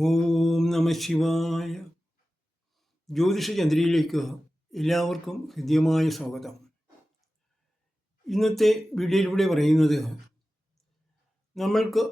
ഓം നമ ശിവായ. ജ്യോതിഷ ചന്ദ്രയിലേക്ക് എല്ലാവർക്കും ഹൃദ്യമായ സ്വാഗതം. ഇന്നത്തെ വീഡിയോയിലൂടെ പറയുന്നത് നമ്മൾക്ക്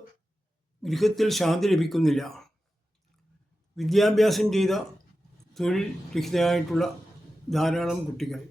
ഗൃഹത്തിൽ ശാന്തി ലഭിക്കുന്നില്ല. വിദ്യാഭ്യാസം ചെയ്ത തൊഴിൽ രഹിതരായിട്ടുള്ള ധാരാളം കുട്ടികൾ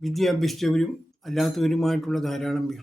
വിദ്യ അഭ്യസിച്ചവരും അല്ലാത്തവരുമായിട്ടുള്ള ധാരാളം പേർ.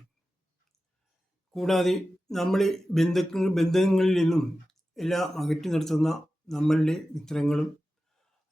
കൂടാതെ നമ്മളെ ബന്ധുക്കൾ ബന്ധങ്ങളിൽ നിന്നും എല്ലാം അകറ്റി നിർത്തുന്ന നമ്മളുടെ മിത്രങ്ങളും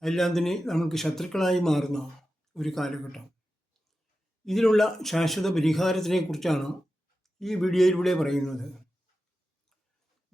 എല്ലാം തന്നെ നമുക്ക് ശത്രുക്കളായി മാറുന്ന ഒരു കാലഘട്ടം. ഇതിനുള്ള ശാശ്വത പരിഹാരത്തിനെ കുറിച്ചാണ് ഈ വീഡിയോയിലൂടെ പറയുന്നത്.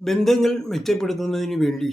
ബന്ധങ്ങൾ മെച്ചപ്പെടുത്തുന്നതിന് വേണ്ടി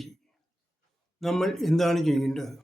നമ്മൾ എന്താണ് ചെയ്യേണ്ടത്?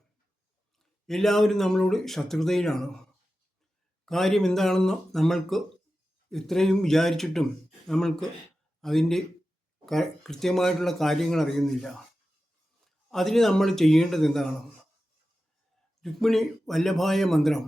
എല്ലാവരും നമ്മളോട് ശത്രുതയിലാണ്. കാര്യം എന്താണെന്ന് നമ്മൾക്ക് ഇത്രയും വിചാരിച്ചിട്ടും നമ്മൾക്ക് അതിന്റെ കൃത്യമായിട്ടുള്ള കാര്യങ്ങൾ അറിയുന്നില്ല. അതിന് നമ്മൾ ചെയ്യേണ്ടത് എന്താണ്? രുക്മിണി വല്ലഭായ മന്ത്രം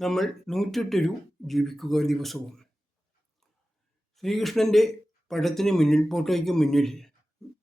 നമ്മൾ നൂറ്റെട്ടൊരു ജീവിക്കുക ദിവസവും. ശ്രീകൃഷ്ണന്റെ പടത്തിന് മുന്നിൽ ഫോട്ടോയ്ക്ക് മുന്നിൽ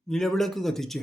നിലവിളക്ക് കത്തിച്ച്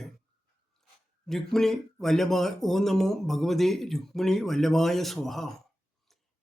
രുക്മിണി വല്ലഭ ഓ നമോ ഭഗവതി രുക്മിണി വല്ലഭായ സ്വഹ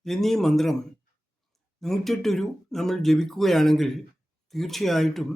എന്നീ മന്ത്രം നൂറ്റെട്ടൊരു നമ്മൾ ജപിക്കുകയാണെങ്കിൽ തീർച്ചയായിട്ടും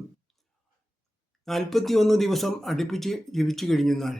നാൽപ്പത്തി ഒന്ന് ദിവസം അടുപ്പിച്ച് ജപിച്ചു കഴിഞ്ഞെന്നാൽ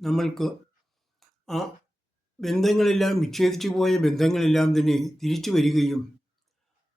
നമ്മൾക്ക് ആ ബന്ധങ്ങളെല്ലാം വിച്ഛേദിച്ചു പോയ ബന്ധങ്ങളെല്ലാം തന്നെ തിരിച്ചു വരികയും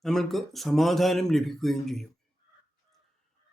നമ്മൾക്ക് സമാധാനം ലഭിക്കുകയും ചെയ്യും.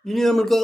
ഇനി നമുക്ക്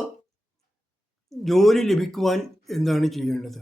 ജോലി ലഭിക്കുവാൻ എന്താണ് ചെയ്യേണ്ടത്?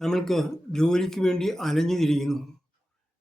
നമ്മൾക്ക് ജോലിക്ക് വേണ്ടി അലഞ്ഞു തിരിയുന്നു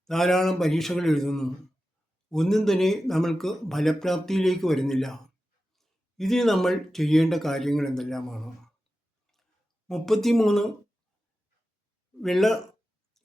ധാരാളം പരീക്ഷകൾ എഴുതുന്നു ഒന്നും തന്നെ നമ്മൾക്ക് ഫലപ്രാപ്തിയിലേക്ക് വരുന്നില്ല. ഇതിന് നമ്മൾ ചെയ്യേണ്ട കാര്യങ്ങൾ എന്തെല്ലാമാണ്? മുപ്പത്തി മൂന്ന് വെള്ള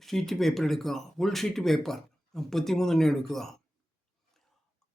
ഷീറ്റ് പേപ്പർ എടുക്കുക. ഫുൾ ഷീറ്റ് പേപ്പർ മുപ്പത്തി മൂന്നെണ്ണം എടുക്കുക.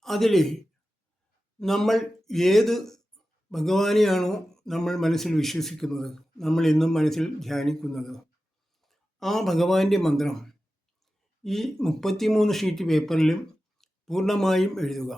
അതിൽ നമ്മൾ ഏത് ഭഗവാനെയാണോ നമ്മൾ മനസ്സിൽ വിശ്വസിക്കുന്നത് നമ്മൾ എന്നും മനസ്സിൽ ധ്യാനിക്കുന്നത്. ആ ഭഗവാന്റെ മന്ത്രം ഈ മുപ്പത്തിമൂന്ന് ഷീറ്റ് പേപ്പറിലും പൂർണമായും എഴുതുക.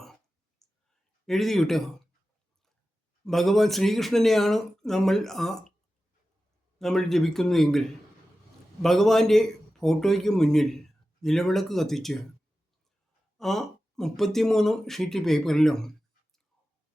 എഴുതിയിട്ട് ഭഗവാൻ ശ്രീകൃഷ്ണനെയാണ് നമ്മൾ ആ നമ്മൾ ജപിക്കുന്നതെങ്കിൽ ഭഗവാന്റെ ഫോട്ടോയ്ക്ക് മുന്നിൽ നിലവിളക്ക് കത്തിച്ച് ആ മുപ്പത്തിമൂന്ന് ഷീറ്റ് പേപ്പറിലും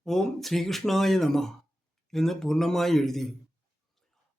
ഓം ശ്രീകൃഷ്ണായ നമ എന്ന് പൂർണമായി എഴുതി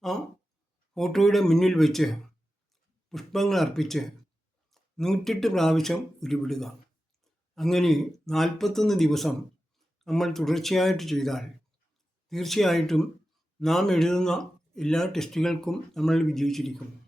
ആ ഫോട്ടോയുടെ മുന്നിൽ വെച്ച് പുഷ്പങ്ങൾ അർപ്പിച്ച് നൂറ്റെട്ട് പ്രാവശ്യം ഉരുവിടുക. അങ്ങനെ നാൽപ്പത്തൊന്ന് ദിവസം നമ്മൾ തുടർച്ചയായിട്ട് ചെയ്താൽ തീർച്ചയായിട്ടും നാം എഴുതുന്ന എല്ലാ ടെസ്റ്റുകൾക്കും നമ്മൾ വിജയിച്ചിരിക്കും.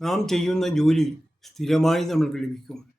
നാം ചെയ്യുന്ന ജോലി സ്ഥിരമായി നമ്മൾക്ക് ലഭിക്കും.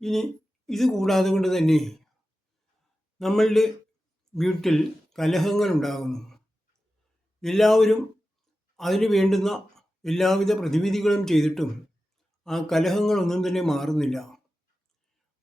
ഇനി ഇത് കൂടാതെ കൊണ്ട് തന്നെ നമ്മളുടെ വീട്ടിൽ കലഹങ്ങൾ ഉണ്ടാകുന്നു. എല്ലാവരും അതിന് വേണ്ടുന്ന എല്ലാവിധ പ്രതിവിധികളും ചെയ്തിട്ടും ആ കലഹങ്ങളൊന്നും തന്നെ മാറുന്നില്ല.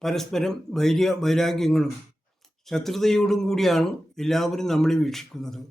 പരസ്പരം വൈര്യ വൈരാഗ്യങ്ങളും ശത്രുതയോടും കൂടിയാണ് എല്ലാവരും നമ്മളെ വീക്ഷിക്കുന്നത്.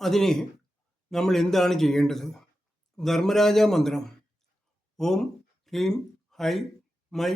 അതിന് നമ്മൾ എന്താണ് ചെയ്യേണ്ടത്? ധർമ്മരാജ മന്ത്രം. ഓം ഹ്രീം ഹൈ മൈ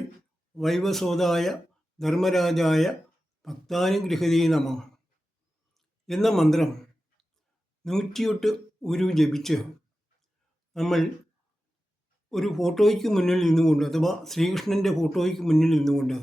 വൈവസോദായ ധർമ്മരാജായ ഭക്താനുഗ്രഹതീ നമ എന്ന മന്ത്രം നൂറ്റിയെട്ട് ഉരു ജപിച്ച് നമ്മൾ ഒരു ഫോട്ടോയ്ക്ക് മുന്നിൽ നിന്നുകൊണ്ട് അഥവാ ശ്രീകൃഷ്ണന്റെ ഫോട്ടോയ്ക്ക് മുന്നിൽ നിന്നുകൊണ്ട്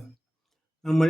നമ്മൾ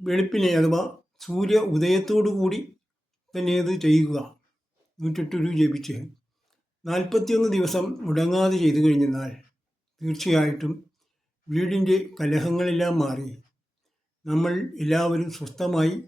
വെളുപ്പിനെ അഥവാ സൂര്യ ഉദയത്തോടു കൂടി തന്നെ അത് ചെയ്യുക. നൂറ്റെട്ട് രൂപ ജപിച്ച് നാൽപ്പത്തിയൊന്ന് ദിവസം മുടങ്ങാതെ ചെയ്തു കഴിഞ്ഞെന്നാൽ തീർച്ചയായിട്ടും വീടിന്റെ കലഹങ്ങളെല്ലാം മാറി നമ്മൾ എല്ലാവരും സ്വസ്ഥമായി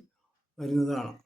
വരുന്നതാണ്.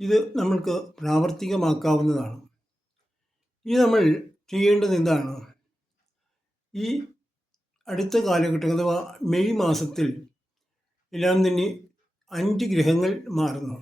ഇത് നമ്മൾക്ക് പ്രാവർത്തികമാക്കാവുന്നതാണ്. ഇനി നമ്മൾ ചെയ്യേണ്ടത് എന്താണ്? ഈ അടുത്ത കാലഘട്ടം അഥവാ മെയ് മാസത്തിൽ എല്ലാം തന്നെ അഞ്ച് ഗ്രഹങ്ങൾ മാറുന്നു.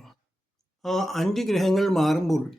ആ അഞ്ച് ഗ്രഹങ്ങൾ മാറുമ്പോൾ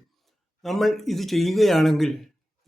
നമ്മൾ ഇത് ചെയ്യുകയാണെങ്കിൽ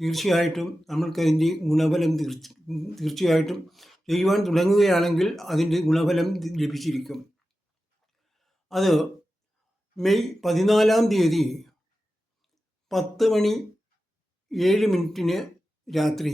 തീർച്ചയായിട്ടും നമ്മൾക്കതിന്റെ ഗുണഫലം തീർച്ച തീർച്ചയായിട്ടും ചെയ്യുവാൻ തുടങ്ങുകയാണെങ്കിൽ അതിന്റെ ഗുണഫലം ലഭിച്ചിരിക്കും. അത് മെയ് പതിനാലാം തീയതി പത്ത് മണി ഏഴ് മിനിറ്റിന് രാത്രി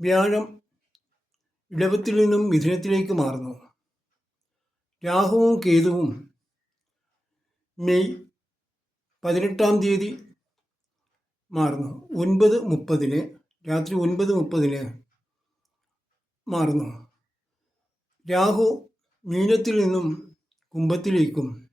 വ്യാഴം ഇടവത്തിൽ നിന്നും മിഥുനത്തിലേക്ക് മാറുന്നു. രാഹുവും കേതുവും മെയ് പതിനെട്ടാം തീയതി മാറുന്നു. ഒൻപത് മുപ്പതിന് രാത്രി ഒൻപത് മുപ്പതിന് മാറുന്നു. രാഹു മീനത്തിൽ നിന്നും കുംഭത്തിലേക്കും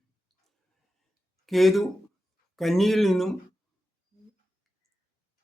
കേതു കന്നിയിൽ നിന്നും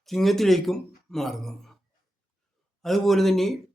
ചിങ്ങത്തിലേക്കും മാറുന്നു. അതുപോലെ തന്നെ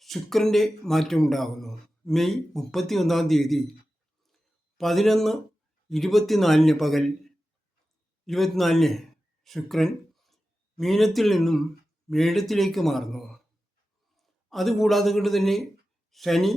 ശുക്രന്റെ മാറ്റമുണ്ടാകുന്നു. മെയ് മുപ്പത്തി ഒന്നാം തീയതി പതിനൊന്ന് ഇരുപത്തിനാലിന് പകൽ ഇരുപത്തിനാലിന് ശുക്രൻ മീനത്തിൽ നിന്നും മേടത്തിലേക്ക് മാറുന്നു. അതുകൂടാതെ കൊണ്ട് തന്നെ ശനി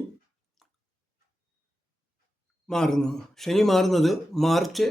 മാറുന്നു. ശനി മാറുന്നത് മാർച്ച്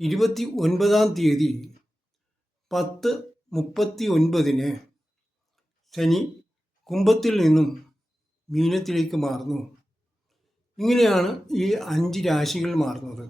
ഇരുപത്തി ഒൻപതാം തീയതി പത്ത് മുപ്പത്തി ഒൻപതിന് ശനി കുംഭത്തിൽ നിന്നും മീനത്തിലേക്ക് മാറുന്നു. ഇങ്ങനെയാണ് ഈ അഞ്ച് രാശികൾ മാറുന്നത്.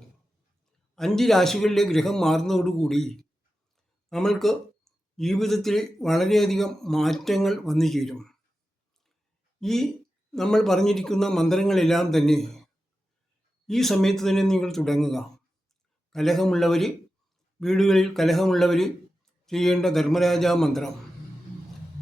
അഞ്ച് രാശികളിലെ ഗ്രഹം മാറുന്നതോടുകൂടി നമ്മൾക്ക് ജീവിതത്തിൽ വളരെയധികം മാറ്റങ്ങൾ വന്നു ചേരും. ഈ നമ്മൾ പറഞ്ഞിരിക്കുന്ന മന്ത്രങ്ങളെല്ലാം തന്നെ ഈ സമയത്ത് തന്നെ നിങ്ങൾ തുടങ്ങുക. കലഹമുള്ളവർ വീടുകളിൽ കലഹമുള്ളവർ ചെയ്യേണ്ട ധർമ്മരാജ മന്ത്രം.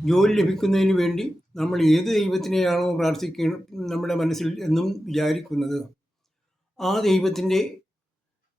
ജോലി ലഭിക്കുന്നതിന് വേണ്ടി നമ്മൾ ഏത് ദൈവത്തിനെയാണോ പ്രാർത്ഥിക്കുക നമ്മുടെ മനസ്സിൽ എന്നും വിചാരിക്കുന്നത് ആ ദൈവത്തിന്റെ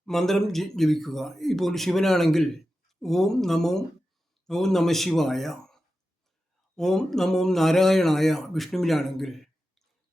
മന്ത്രം ജപിക്കുക. ഇപ്പോൾ ശിവനാണെങ്കിൽ ഓം നമോ ഓം നമ ശിവായ ഓം നമോ നാരായണായ വിഷ്ണുവിനാണെങ്കിൽ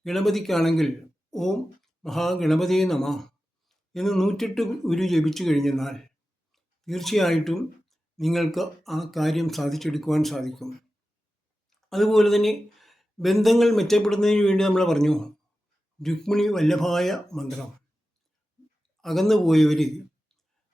ഗണപതിക്കാണെങ്കിൽ ഓം മഹാഗണപതിയെ നമ എന്ന് നൂറ്റെട്ട് ഉരു ജപിച്ചു കഴിഞ്ഞെന്നാൽ തീർച്ചയായിട്ടും നിങ്ങൾക്ക് ആ കാര്യം സാധിച്ചെടുക്കുവാൻ സാധിക്കും. അതുപോലെ തന്നെ ബന്ധങ്ങൾ മെച്ചപ്പെടുന്നതിന് വേണ്ടി നമ്മൾ പറഞ്ഞു രുക്മിണി വല്ലഭായ മന്ത്രം. അകന്നു പോയവർ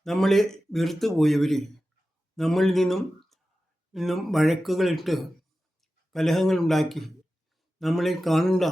നമ്മളെ വെറുത്തു പോയവർ നമ്മളിൽ നിന്നും നിന്നും വഴക്കുകളിട്ട് കലഹങ്ങളുണ്ടാക്കി നമ്മളെ കാണണ്ട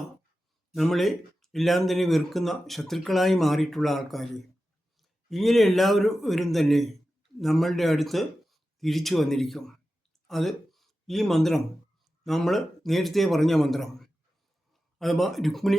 നമ്മളെ എല്ലാം തന്നെ വെറുക്കുന്ന ശത്രുക്കളായി മാറിയിട്ടുള്ള ആൾക്കാർ ഇങ്ങനെ എല്ലാവരും തന്നെ നമ്മളുടെ അടുത്ത് തിരിച്ചു വന്നിരിക്കും. അത് ഈ മന്ത്രം നമ്മൾ നേരത്തെ പറഞ്ഞ മന്ത്രം. അഥവാ രുക്മിണി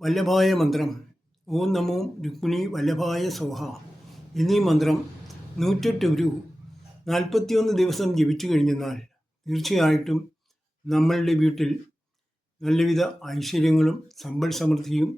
വല്ലഭായ മന്ത്രം. ഓം നമോ രുക്മിണി വല്ലഭായ സോഹ. എന്നീ മന്ത്രം നൂറ്റെട്ട് ഒരു നാൽപ്പത്തിയൊന്ന് ദിവസം ജപിച്ചു കഴിഞ്ഞെന്നാൽ തീർച്ചയായിട്ടും നമ്മളുടെ വീട്ടിൽ നല്ലവിധ ഐശ്വര്യങ്ങളും സമ്പൽ സമൃദ്ധിയും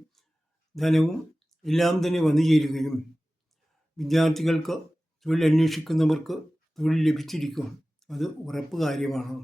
ധനവും എല്ലാം തന്നെ വന്നു ചേരുകയും വിദ്യാർത്ഥികൾക്ക് തൊഴിൽ അന്വേഷിക്കുന്നവർക്ക് തൊഴിൽ ലഭിച്ചിരിക്കും. അത് ഉറപ്പ് കാര്യമാണ്.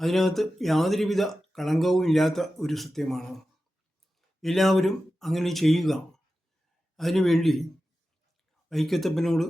അതിനകത്ത് യാതൊരുവിധ കളങ്കവും ഇല്ലാത്ത ഒരു സത്യമാണ്. എല്ലാവരും അങ്ങനെ ചെയ്യുക. അതിനുവേണ്ടി ഐക്യത്തപ്പനോട്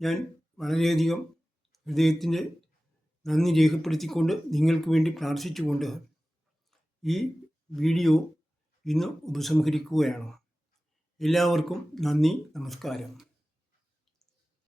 ഞാൻ വളരെയധികം ഹൃദയത്തിന്റെ നന്ദി രേഖപ്പെടുത്തിക്കൊണ്ട് നിങ്ങൾക്ക് വേണ്ടി പ്രാർത്ഥിച്ചുകൊണ്ട് ഈ വീഡിയോ ഇന്ന് ഉപസംഹരിക്കുകയാണ്. എല്ലാവർക്കും നന്ദി നമസ്കാരം.